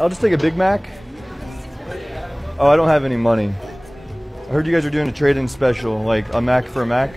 I'll just take a Big Mac. Oh, I don't have any money. I heard you guys are doing a trade-in special, like a Mac for a Mac.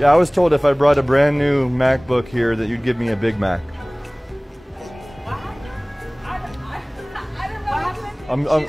Yeah, I was told if I brought a brand new MacBook here that you'd give me a Big Mac. I'm, I'm,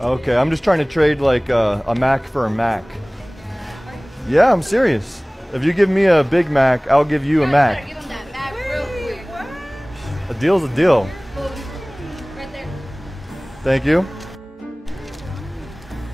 okay, I'm just trying to trade like uh, a Mac for a Mac. Yeah, I'm serious. If you give me a Big Mac, I'll give you a Mac. A deal's a deal. Right there. Thank you.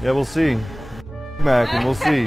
Yeah, we'll see. Mac, and we'll see.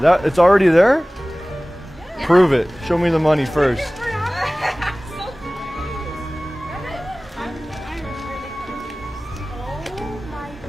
That it's already there? Prove it. Show me the money first.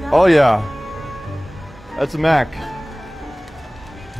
Oh yeah. That's a Mac.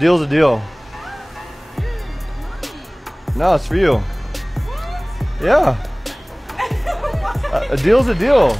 Deal's a deal. No, it's for you. Yeah. A, a deal's a deal.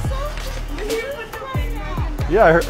Yeah, I heard,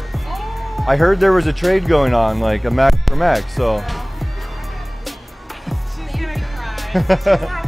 I heard there was a trade going on, like a Mac for Mac. So She's gonna cry.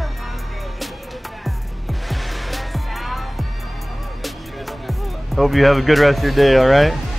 Hope you have a good rest of your day. All right.